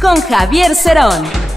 Con Javier Cerón.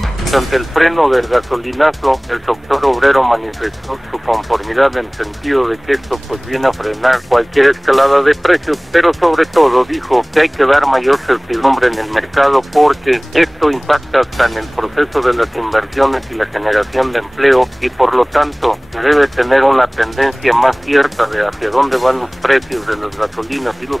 Ante el freno del gasolinazo, el sector obrero manifestó su conformidad en sentido de que esto pues viene a frenar cualquier escalada de precios, pero sobre todo dijo que hay que dar mayor certidumbre en el mercado porque esto impacta hasta en el proceso de las inversiones y la generación de empleo y por lo tanto se debe tener una tendencia más cierta de hacia dónde van los precios de las gasolinas y los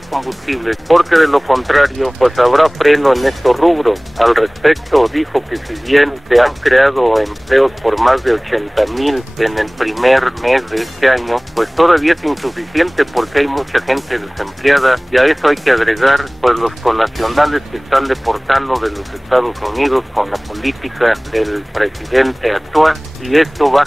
combustibles, porque de lo contrario pues habrá freno en estos rubros. Al respecto dijo que si bien se han creado empleos por más de 80 mil en el primer mes de este año, pues todavía es insuficiente porque hay mucha gente desempleada y a eso hay que agregar pues los connacionales que están deportando de los Estados Unidos con la política del presidente actual y esto va a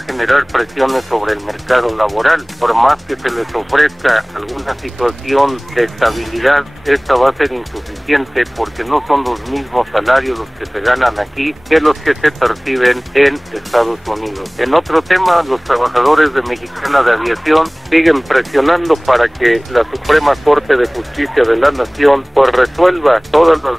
generar presiones sobre el mercado laboral. Por más que se les ofrezca alguna situación de estabilidad, esta va a ser insuficiente porque no son los mismos salarios los que se ganan aquí que los que se perciben en Estados Unidos. En otro tema, los trabajadores de Mexicana de Aviación siguen presionando para que la Suprema Corte de Justicia de la Nación pues resuelva todas las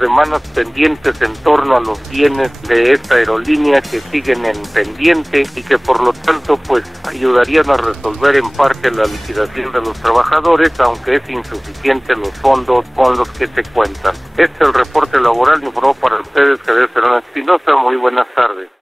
demandas pendientes en torno a los bienes de esta aerolínea que siguen en pendiente y que por lo tanto pues ayudarían a resolver en parte la liquidación de los trabajadores, aunque es insuficiente los fondos con los que se cuentan. Este es el reporte laboral, informó para ustedes Javier Serrano Espinosa. Muy buenas tardes.